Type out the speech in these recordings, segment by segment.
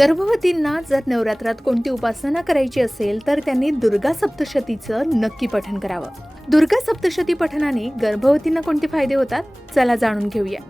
गर्भवतींना जर नवरात्रात कोणती उपासना करायची असेल तर त्यांनी दुर्गा सप्तशतीचं नक्की पठण करावं. दुर्गा सप्तशती पठणाने गर्भवतींना कोणते फायदे होतात? चला जाणून घेऊया.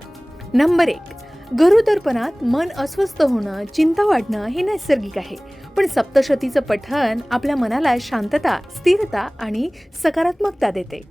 नंबर एक गरुदर्पणात मन अस्वस्थ होणं चिंता वाढणं हे नैसर्गिक आहे. पण सप्तशतीचं पठण आपल्या मनाला शांतता स्थिरता आणि सकारात्मकता देते.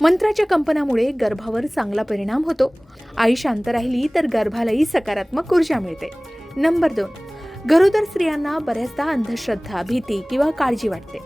मंत्राच्या कंपनामुळे गर्भावर चांगला परिणाम होतो. आई शांत राहिली तर गर्भालाही सकारात्मक ऊर्जा मिळते. नंबर दोन गरोदर स्त्रियांना बऱ्याचदा अंधश्रद्धा भीती किंवा काळजी वाटते.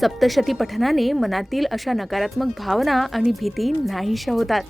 सप्तशती पठनाने मनातील अशा नकारात्मक भावना आणि भीती नाहीशा होतात.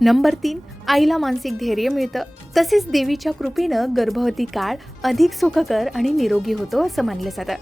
नंबर तीन आईला मानसिक धैर्य मिळतं. तसेच देवीच्या कृपेनं गर्भवती काळ अधिक सुखकर आणि निरोगी होतो असं मानलं जातं.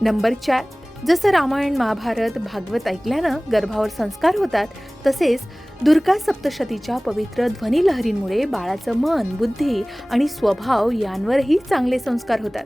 नंबर चार जसं रामायण महाभारत भागवत ऐकल्यानं गर्भावर संस्कार होतात तसेच दुर्गा सप्तशतीच्या पवित्र ध्वनिलहरींमुळे बाळाचं मन बुद्धी आणि स्वभाव यांवरही चांगले संस्कार होतात.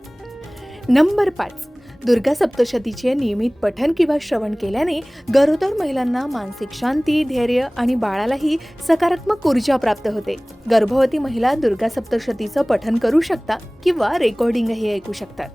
नंबर पाच. दुर्गा सप्तशतीचे नियमित पठन किंवा श्रवण केल्याने गरोदर महिलांना मानसिक शांती धैर्य आणि बाळालाही सकारात्मक ऊर्जा प्राप्त होते. गर्भवती महिला दुर्गा सप्तशतीचं पठन करू शकता किंवा रेकॉर्डिंगही ऐकू शकतात.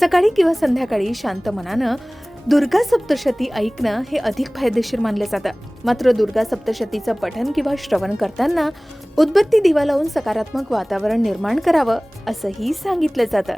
सकाळी किंवा संध्याकाळी शांत मनानं दुर्गा सप्तशती ऐकणं हे अधिक फायदेशीर मानलं जातं. मात्र दुर्गा सप्तशतीचं पठन किंवा श्रवण करताना उदबत्ती दिवा लावून सकारात्मक वातावरण निर्माण करावं असंही सांगितलं जातं.